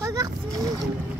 Regarde,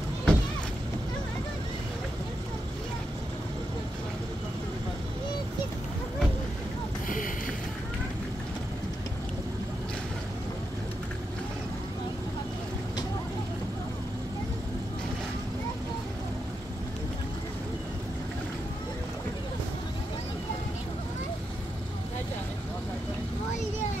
お疲れさまです。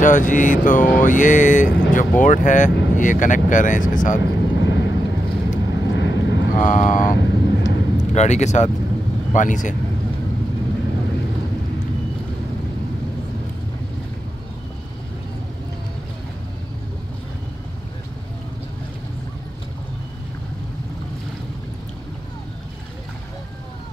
अच्छा जी तो ये जो बोर्ड है ये कनेक्ट कर रहे हैं इसके साथ। आ, गाड़ी के साथ पानी से।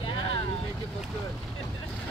Yeah. yeah you make it look good.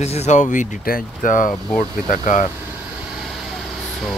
this is how we detach the boat with a car. So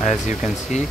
as you can see